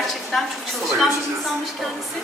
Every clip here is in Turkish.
gerçekten çok çalışkan bir insanmış kendisi.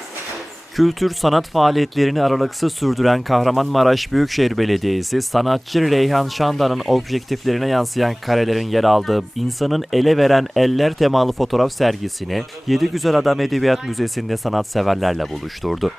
Kültür sanat faaliyetlerini aralıksız sürdüren Kahramanmaraş Büyükşehir Belediyesi, sanatçı Reyhan Şandan'ın objektiflerine yansıyan karelerin yer aldığı insanın ele veren eller temalı fotoğraf sergisini Yedi Güzel Adam Edebiyat Müzesi'nde sanatseverlerle buluşturdu.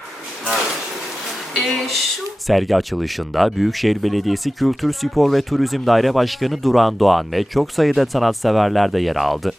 Ee, şu Sergi açılışında Büyükşehir Belediyesi Kültür, Spor ve Turizm Daire Başkanı Duran Doğan ve çok sayıda sanatseverler de yer aldı.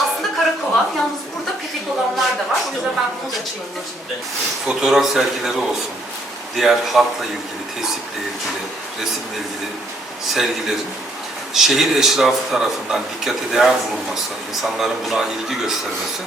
aslında karakovan, yalnız olanlar da var. O yüzden ben bunu da çektim. fotoğraf sergileri olsun, diğer hatla ilgili, tesiple ilgili, resimle ilgili sergilerin şehir eşrafı tarafından dikkate değer bulunması, insanların buna ilgi göstermesi,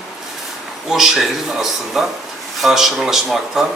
o şehrin aslında karşılaşmaktan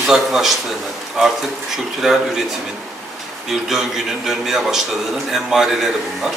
uzaklaştığını, artık kültürel üretimin, bir döngünün dönmeye başladığının emmareleri bunlar.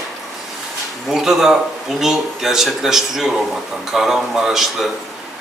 Burada da bunu gerçekleştiriyor olmaktan, Kahramanmaraşlı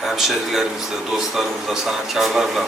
hemşehrilerimizle, dostlarımızla, sanatkarlarla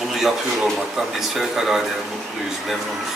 bunu yapıyor olmaktan biz fevkalade mutluyuz, memnunuz.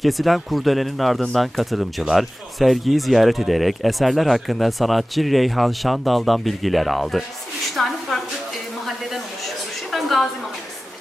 Kesilen kurdelenin ardından katılımcılar sergiyi ziyaret ederek eserler hakkında sanatçı Reyhan Şandal'dan bilgiler aldı. Üç tane farklı e, mahalleden oluşuyor. Ben Gazi Mahallesi'nde çektim sadece.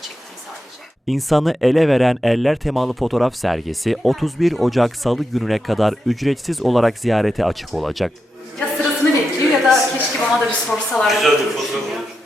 İnsanı ele veren eller temalı fotoğraf sergisi 31 Ocak Salı gününe kadar ücretsiz olarak ziyarete açık olacak. Ya sırasını bekliyor ya da keşke bana da bir sorsalar. Güzel bir fotoğraf